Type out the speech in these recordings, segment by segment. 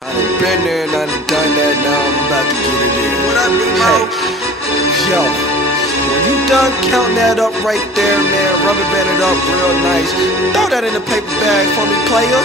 I done been there and I done done that, now I'm about to get it in. What up, Hey, yo, when you done counting that up right there, man, rubber band it up real nice. Throw that in the paper bag for me, player.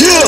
Yeah,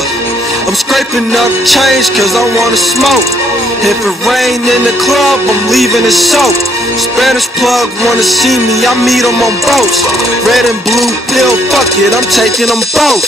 I'm scraping up change cause I wanna smoke. If it rain in the club, I'm leaving it soak. Spanish plug wanna see me, I meet them on boats. Red and blue pill, fuck it, I'm taking them both.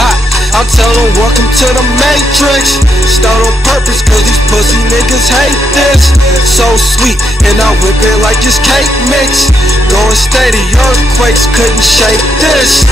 Hot, I tell them welcome to the matrix. Start on purpose cause these pussy niggas hate this. So sweet, and I whip it like it's cake mix. Going steady, earthquakes couldn't shake this.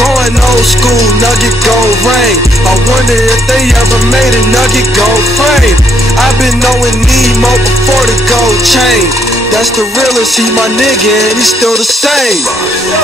Going old school, nugget gold ring. I wonder if they ever made a nugget gold frame. I've been knowing Nemo before the gold chain. That's the realest, he my nigga and he's still the same.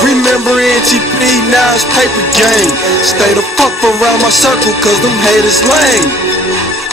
Remember Paper game. Stay the fuck around my circle cause them haters lame.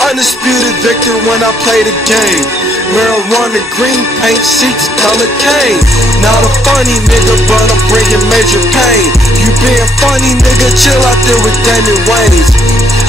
Undisputed victor when I play the game. Marijuana, green paint, seats, color cane. Not a funny nigga, but I'm bringing major pain. You being funny, nigga, chill out there with Damon Wayans.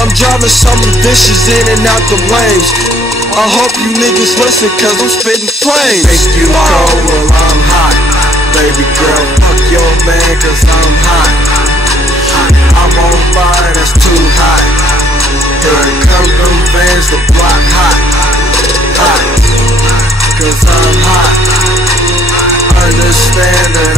I'm driving some vicious in and out the lanes. I hope you niggas listen, cause I'm spitting flames. Make you go, well I'm hot Baby girl, fuck your man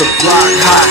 the block hot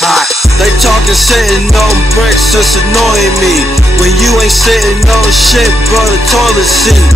Hot They talking sitting on bricks, just annoying me. When you ain't sitting on shit but a toilet seat.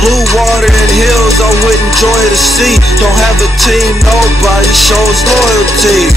Blue water and hills, I wouldn't enjoy to see. Don't have a team, nobody shows loyalty.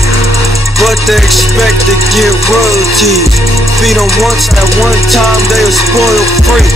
But they expect to get royalties. Feed them once, at one time they are spoiled free.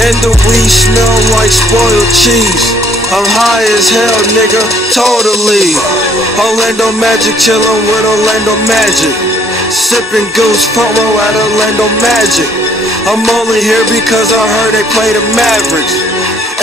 And the weed smell like spoiled cheese. I'm high as hell, nigga, totally. Orlando Magic chillin' with Orlando Magic. Sippin' goose front row at Orlando Magic. I'm only here because I heard they play the Mavericks.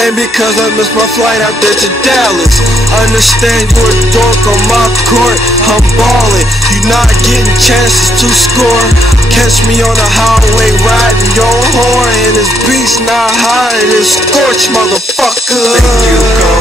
And because I missed my flight out there to Dallas. Understand you're a dork on my court, I'm ballin'. You not getting chances to score. Catch me on the highway riding your horn, and this beat's not high, it's scorch, motherfucker.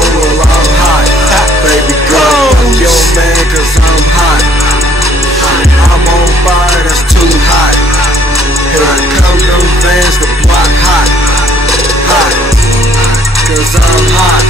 Cause I'm hot.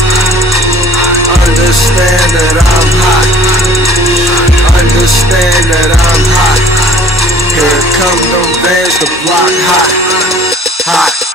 Understand that I'm hot. Understand that I'm hot. Here come them vans, the block hot